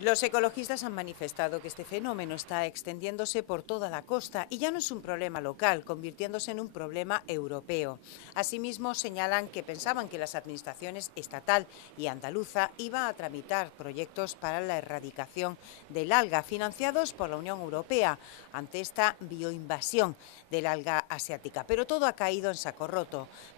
Los ecologistas han manifestado que este fenómeno está extendiéndose por toda la costa y ya no es un problema local, convirtiéndose en un problema europeo. Asimismo, señalan que pensaban que las administraciones estatal y andaluza iban a tramitar proyectos para la erradicación del alga financiados por la Unión Europea ante esta bioinvasión del alga asiática. Pero todo ha caído en saco roto.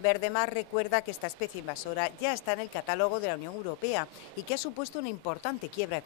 Verdemar recuerda que esta especie invasora ya está en el catálogo de la Unión Europea y que ha supuesto una importante quiebra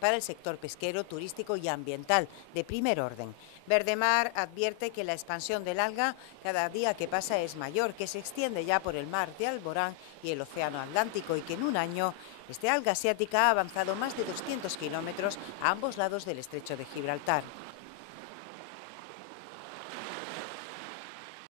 para el sector pesquero, turístico y ambiental de primer orden. Verdemar advierte que la expansión del alga cada día que pasa es mayor, que se extiende ya por el mar de Alborán y el Océano Atlántico y que en un año este alga asiática ha avanzado más de 200 kilómetros a ambos lados del estrecho de Gibraltar.